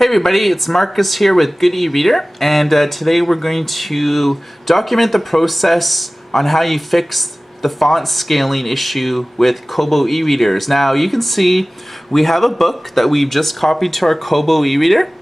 Hey everybody, it's Marcus here with Good eReader, and uh, today we're going to document the process on how you fix the font scaling issue with Kobo e-readers. Now you can see we have a book that we've just copied to our Kobo e-reader,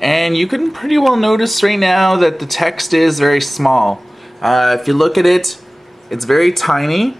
and you can pretty well notice right now that the text is very small. Uh, if you look at it, it's very tiny,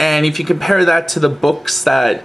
and if you compare that to the books that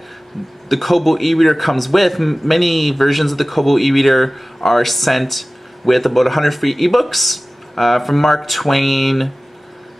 the Kobo e-reader comes with. Many versions of the Kobo e-reader are sent with about 100 free ebooks uh, from Mark Twain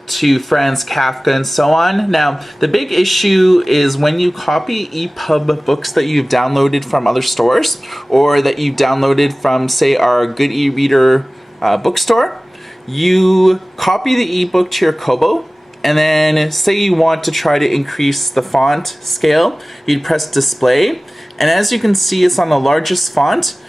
to Franz Kafka and so on. Now, the big issue is when you copy EPUB books that you've downloaded from other stores or that you've downloaded from, say, our Good e-reader uh, bookstore, you copy the ebook to your Kobo and then say you want to try to increase the font scale, you'd press display. And as you can see, it's on the largest font,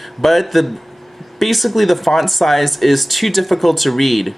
but the basically the font size is too difficult to read.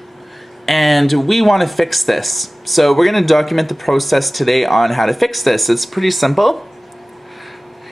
And we want to fix this. So we're going to document the process today on how to fix this. It's pretty simple.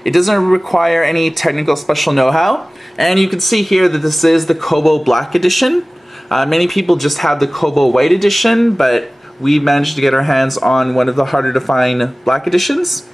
It doesn't require any technical special know-how. And you can see here that this is the Kobo Black Edition. Uh, many people just have the Kobo White Edition, but we managed to get our hands on one of the harder to find black editions.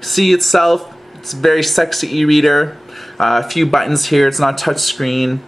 See itself, it's a very sexy e-reader. Uh, a few buttons here, it's not touchscreen.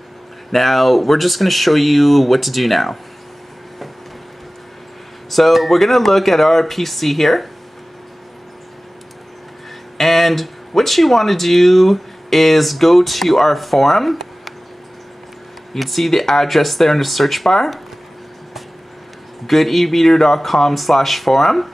Now, we're just going to show you what to do now. So we're going to look at our PC here. And what you want to do is go to our forum. You can see the address there in the search bar goodereader.com slash forum.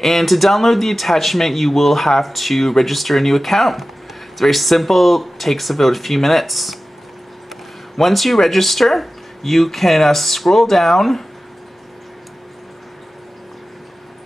And to download the attachment, you will have to register a new account. It's very simple, takes about a few minutes. Once you register, you can uh, scroll down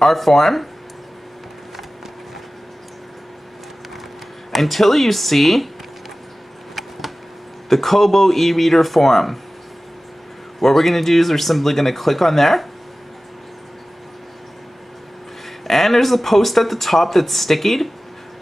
our forum until you see the Kobo e-reader forum. What we're going to do is we're simply going to click on there. And there's a post at the top that's stickied.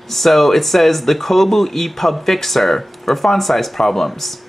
So it says the Kobo EPUB Fixer for font size problems.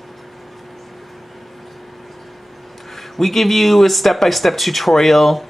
We give you a step-by-step -step tutorial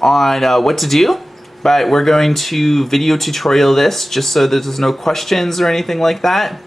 on uh, what to do, but we're going to video tutorial this just so that there's no questions or anything like that.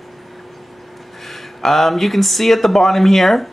Um, you can see at the bottom here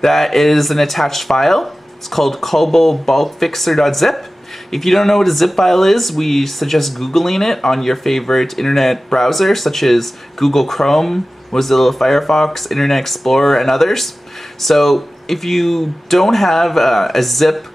that is an attached file. It's called Kobo Bulk Fixer.zip. If you don't know what a zip file is, we suggest Googling it on your favorite internet browser, such as Google Chrome, Mozilla Firefox, Internet Explorer, and others. So if you don't have uh, a zip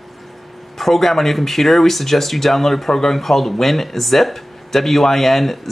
program on your computer, we suggest you download a program called WinZip, W-I-N-Z-I-P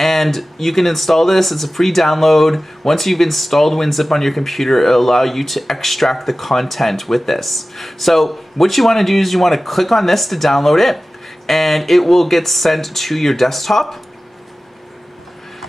and you can install this. It's a free download. Once you've installed WinZip on your computer, it'll allow you to extract the content with this. So what you want to do is you want to click on this to download it, and it will get sent to your desktop.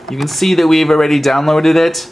You can see that we've already downloaded it.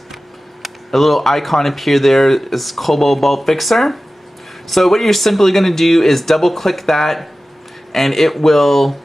A little icon appear there is Kobo Bulk Fixer. So what you're simply going to do is double click that and it will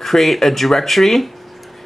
create a directory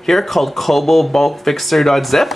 here called Kobo Bulk Fixer.zip.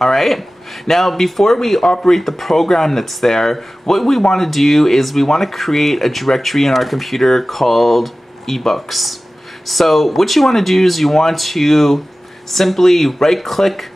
Alright? Now, before we operate the program that's there, what we want to do is we want to create a directory in our computer called ebooks. So what you want to do is you want to simply right click,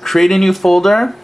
create a new folder.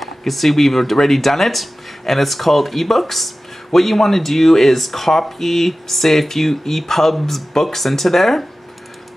You can see we've already done it and it's called ebooks. What you want to do is copy, say a few EPUBs books into there.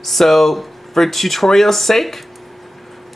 So for tutorial's sake,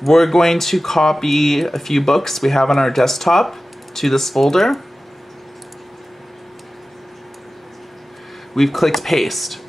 we're going to copy a few books we have on our desktop to this folder. We've clicked paste.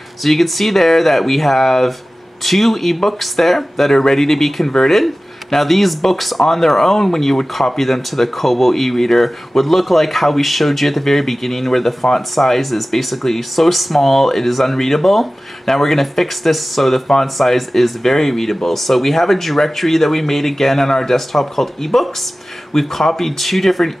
So you can see there that we have two ebooks there that are ready to be converted. Now these books on their own, when you would copy them to the Kobo e-reader, would look like how we showed you at the very beginning where the font size is basically so small it is unreadable. Now we're going to fix this so the font size is very readable. So we have a directory that we made again on our desktop called ebooks. We've copied two different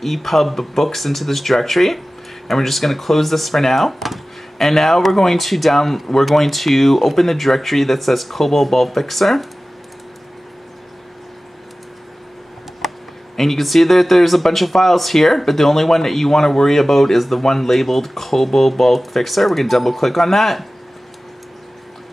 EPUB books into this directory and we're just going to close this for now. And now we're going to down we're going to open the directory that says Kobo Bulk Fixer. And you can see that there's a bunch of files here, but the only one that you want to worry about is the one labeled Kobo Bulk Fixer. We're going to double click on that.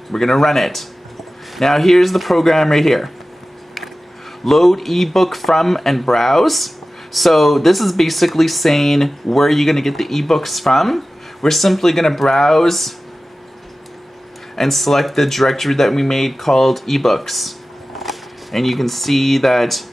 We're going to run it. Now here's the program right here. Load ebook from and browse. So this is basically saying where are you going to get the ebooks from. We're simply going to browse and select the directory that we made called ebooks. And you can see that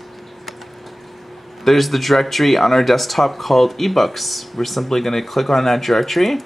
there's the directory on our desktop called ebooks. We're simply going to click on that directory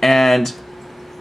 and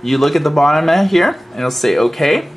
you look at the bottom eh, here and it'll say OK.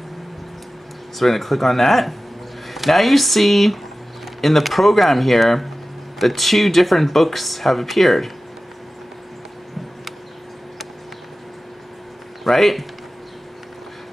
So we're going to click on that. Now you see in the program here the two different books have appeared. Right?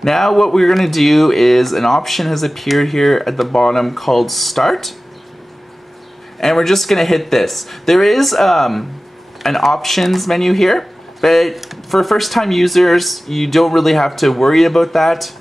Now what we're going to do is an option has appeared here at the bottom called Start and we're just gonna hit this. There is um, an options menu here, but for first time users, you don't really have to worry about that.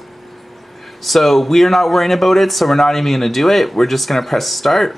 So we're not worrying about it, so we're not even gonna do it. We're just gonna press start.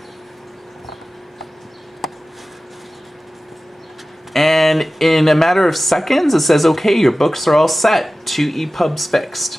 And in a matter of seconds, it says, okay, your books are all set, two EPUBs fixed.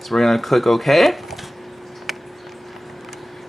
So we're gonna click okay.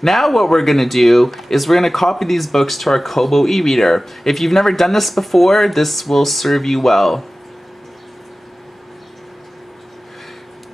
Now what we're going to do is we're going to copy these books to our Kobo e-reader. If you've never done this before, this will serve you well.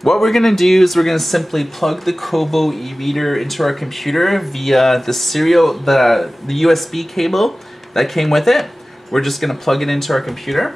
What we're going to do is we're going to simply plug the Kobo e-reader into our computer via the serial, the, the USB cable that came with it. We're just going to plug it into our computer.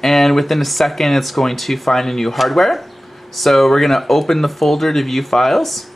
And within a second, it's going to find a new hardware. So we're going to open the folder to view files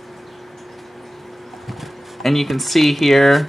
and you can see here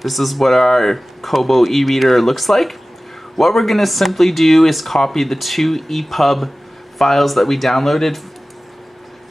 this is what our Kobo e-reader looks like. What we're going to simply do is copy the two EPUB files that we downloaded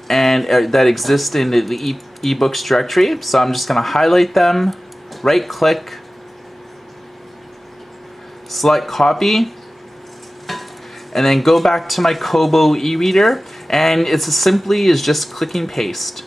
and uh, that exist in the ebooks e directory. So I'm just going to highlight them, right click, select copy, and then go back to my Kobo e-reader and it's as simply as just clicking paste.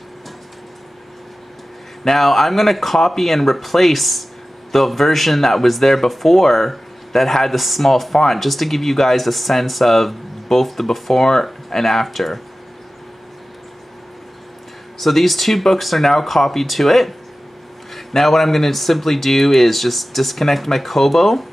Now I'm going to copy and replace the version that was there before that had the small font just to give you guys a sense of both the before and after. So these two books are now copied to it. Now what I'm going to simply do is just disconnect my Kobo.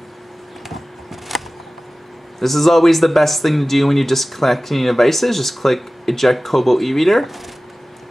This is always the best thing to do when you're disconnecting devices. Just click eject Kobo e-reader.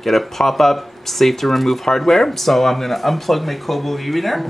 Get a pop-up safe to remove hardware. So I'm going to unplug my Kobo e-reader.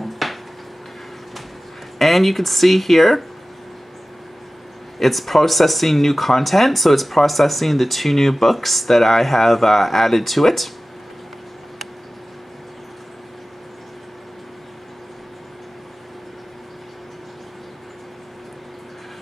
And you can see here, it's processing new content. So it's processing the two new books that I have uh, added to it.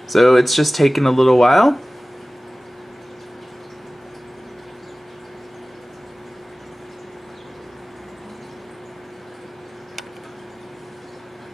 So it's just taken a little while.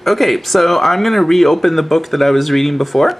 Okay, so I'm going to reopen the book that I was reading before.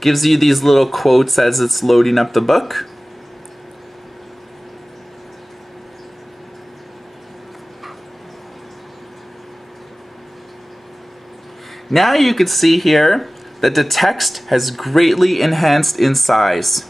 Gives you these little quotes as it's loading up the book. Now you can see here that the text has greatly enhanced in size.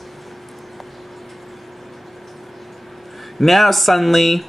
Now suddenly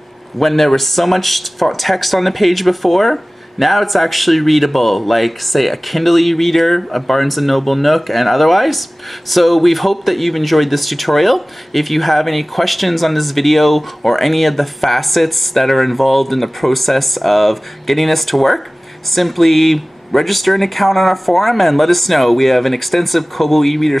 when there was so much text on the page before, now it's actually readable, like say a Kindle e-reader, a Barnes & Noble Nook, and otherwise. So we've hoped that you've enjoyed this tutorial. If you have any questions on this video or any of the facets that are involved in the process of getting this to work, simply register an account on our forum and let us know. We have an extensive Kobo e-reader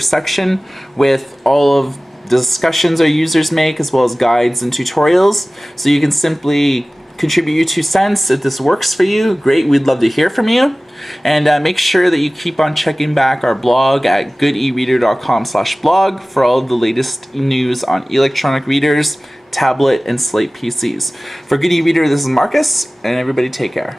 section with all of discussions our users make as well as guides and tutorials. So you can simply contribute your two cents. If this works for you, great, we'd love to hear from you. And uh, make sure that you keep on checking back our blog at goodereader.com slash blog for all the latest news on electronic readers, tablet, and slate PCs. For Good eReader, this is Marcus, and everybody take care.